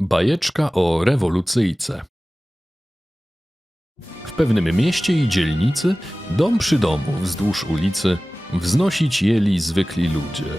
Bajeczka o rewolucyjce. W pewnym mieście i dzielnicy, dom przy domu wzdłuż ulicy, wznosić jeli zwykli ludzie,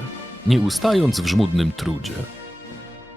nie ustając w żmudnym trudzie.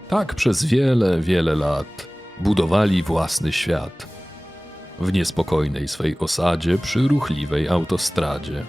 Tak przez wiele, wiele lat budowali własny świat. W niespokojnej swej osadzie przy ruchliwej autostradzie.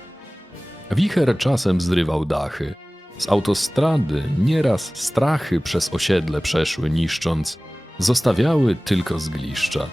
Wicher czasem zrywał dachy. Z autostrady nieraz strachy przez osiedle przeszły niszcząc, zostawiały tylko zgliszcza.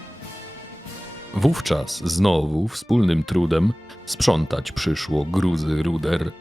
Wówczas znowu wspólnym trudem sprzątać przyszło gruzy ruder,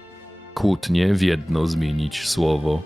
kłótnie w jedno zmienić słowo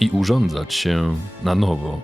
i urządzać się na nowo.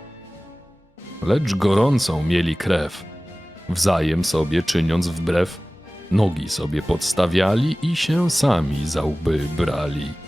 Lecz gorącą mieli krew, wzajem sobie czyniąc wbrew, nogi sobie podstawiali i się sami za łby brali.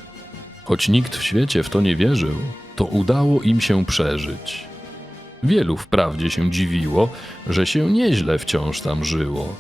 Choć nikt w świecie w to nie wierzył, to udało im się przeżyć. Wielu wprawdzie się dziwiło, że się nieźle wciąż tam żyło.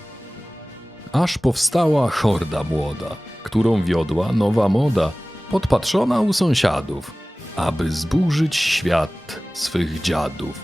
Aż powstała horda młoda, którą wiodła nowa moda, podpatrzona u sąsiadów, aby zburzyć świat swych dziadów.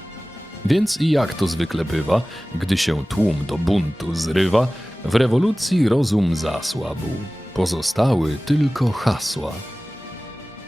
Więc i jak to zwykle bywa, gdy się tłum do buntu zrywa, w rewolucji rozum zasłabł. Pozostały tylko hasła.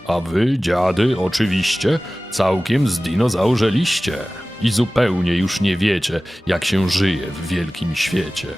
A wy, dziady, oczywiście, całkiem zdinozaurzyliście i zupełnie już nie wiecie, jak się żyje w wielkim świecie.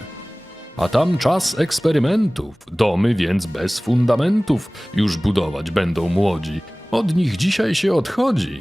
A tam czas eksperymentów, domy więc bez fundamentów już budować będą młodzi. Od nich dzisiaj się odchodzi.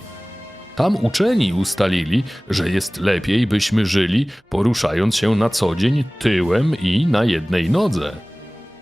Tam uczeni ustalili, że jest lepiej, byśmy żyli, poruszając się na co dzień tyłem i na jednej nodze.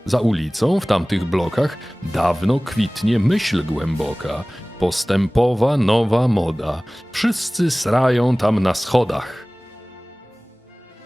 Za ulicą, w tamtych blokach, dawno kwitnie myśl głęboka, postępowa nowa moda. Wszyscy srają tam na schodach.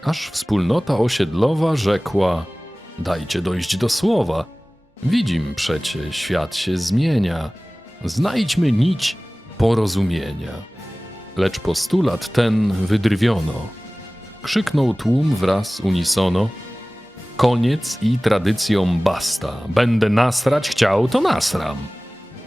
Aż wspólnota osiedlowa rzekła: Dajcie dojść do słowa. Widzim przecie, świat się zmienia. Znajdźmy nić porozumienia. Lecz postulat ten wydrwiono. Krzyknął tłum wraz unisono. Koniec i tradycjom basta. Będę nasrać chciał, to nasram.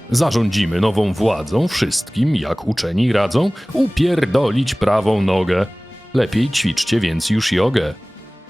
Zarządzimy nową władzą wszystkim, jak uczeni radzą, upierdolić prawą nogę. Lepiej ćwiczcie więc już jogę.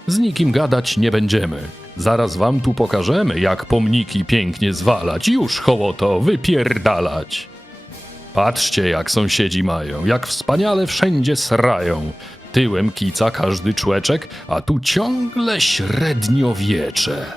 Z nikim gadać nie będziemy. Zaraz wam tu pokażemy, jak pomniki pięknie zwalać, już hołoto wypierdalać. Patrzcie, jak sąsiedzi mają, jak wspaniale wszędzie srają. Tyłem kica każdy człeczek, a tu ciągle średniowiecze.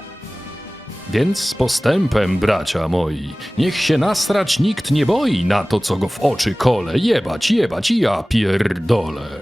Więc z postępem, bracia moi, niech się nasrać nikt nie boi na to, co go w oczy kole. Jebać, jebać i ja pierdolę.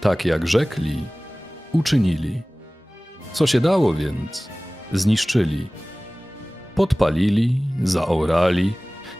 Tak jak rzekli, uczynili. Co się dało więc, zniszczyli. Podpalili, zaorali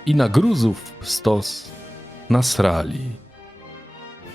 i na gruzów stos nasrali.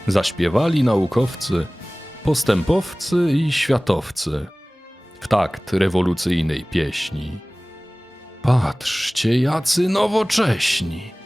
Zaśpiewali naukowcy, postępowcy i światowcy w takt rewolucyjnej pieśni. Patrzcie, jacy nowocześni!